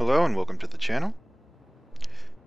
Hello and welcome to the channel.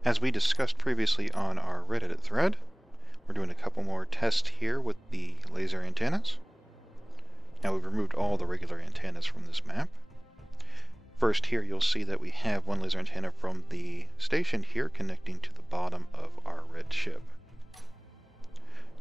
As we discussed previously on our Reddit thread, we're doing a couple more tests here with the laser antennas. Now we've removed all the regular antennas from this map. First here you'll see that we have one laser antenna from the station here connecting to the bottom of our red ship.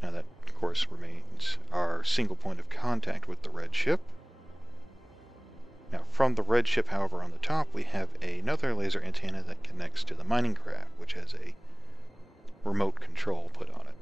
Now that of course remains our single point of contact with the red ship. Now from the red ship, however, on the top, we have another laser antenna that connects to the mining craft, which has a remote control put on it.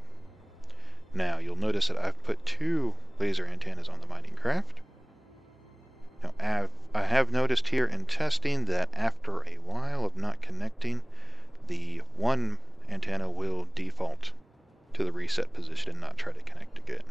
Now you'll notice that I've put two laser antennas on the mining craft. Now I've, I have noticed here in testing that after a while of not connecting, the one antenna will default to the reset position and not try to connect again.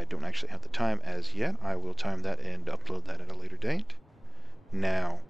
I don't actually have the time as yet. I will time that and upload that at a later date. Now,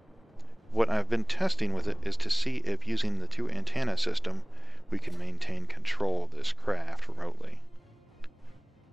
what I've been testing with it is to see if using the two antenna system we can maintain control of this craft remotely.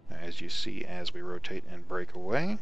As you see, as we rotate and break away,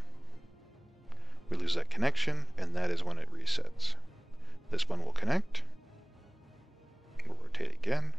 we lose that connection, and that is when it resets. This one will connect. We'll rotate again.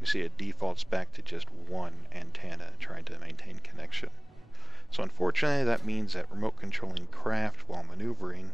You see it defaults back to just one antenna trying to maintain connection. So unfortunately that means that remote controlling craft while maneuvering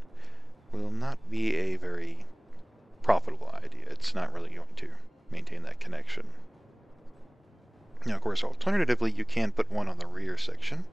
will not be a very profitable idea. It's not really going to maintain that connection. Now of course alternatively you can put one on the rear section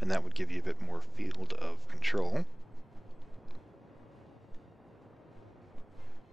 and that would give you a bit more field of control.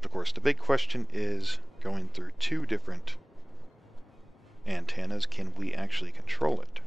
Of course the big question is going through two different antennas, can we actually control it?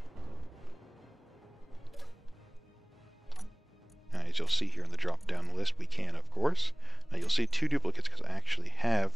As you'll see here in the drop-down list, we can, of course. Now, you'll see two duplicates because I actually have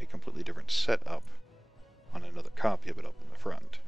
a completely different setup on another copy of it up in the front.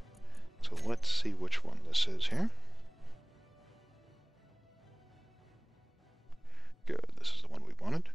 So let's see which one this is here. Good, this is the one we wanted.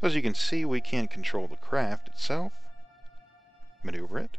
So as you can see, we can control the craft itself, maneuver it,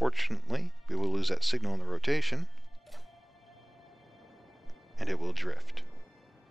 Unfortunately, we will lose that signal in the rotation, and it will drift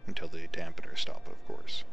until the dampeners stop, of course.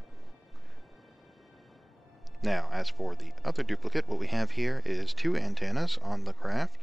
Now, as for the other duplicate, what we have here is two antennas on the craft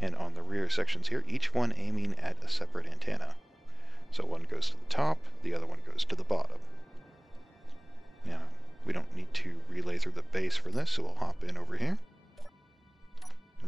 and on the rear sections here, each one aiming at a separate antenna. So one goes to the top, the other one goes to the bottom. Now, we don't need to relay through the base for this, so we'll hop in over here.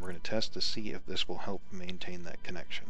And we're going to test to see if this will help maintain that connection.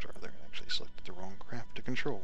Sorry, I actually the wrong craft to control.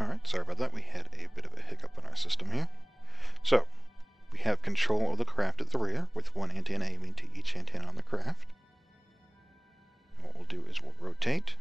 Alright, sorry about that. We had a bit of a hiccup in our system here. So, we have control of the craft at the rear, with one antenna aiming to each antenna on the craft. What we'll do is we'll rotate.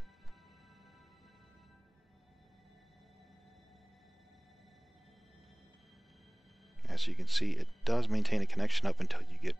As you can see, it does maintain a connection up until you get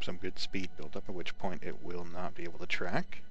some good speed built up, at which point it will not be able to track.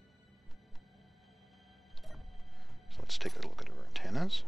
So let's take a look at our antennas.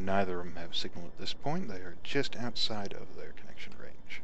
Neither of them have signal at this point. They are just outside of their connection range.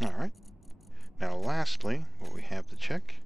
Alright. Now lastly, what we have to check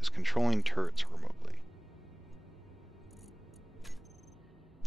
is controlling turrets remotely.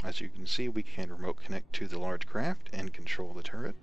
As you can see, we can remote connect to the large craft and control the turret.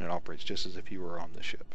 It operates just as if you were on the ship.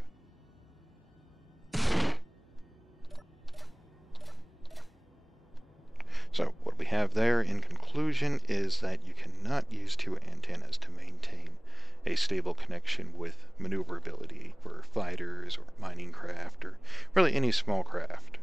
So what we have there in conclusion is that you cannot use two antennas to maintain a stable connection with maneuverability for fighters or mining craft or really any small craft.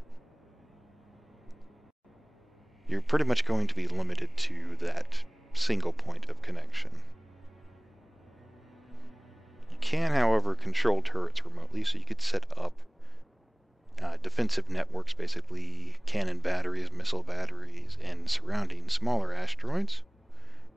You're pretty much going to be limited to that single point of connection. You can, however, control turrets remotely, so you could set up uh, defensive networks, basically cannon batteries, missile batteries, and surrounding smaller asteroids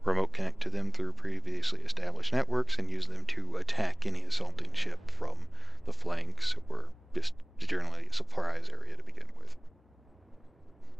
remote connect to them through previously established networks and use them to attack any assaulting ship from the flanks or just generally a surprise area to begin with.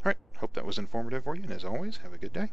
Alright, hope that was informative for you, and as always, have a good day.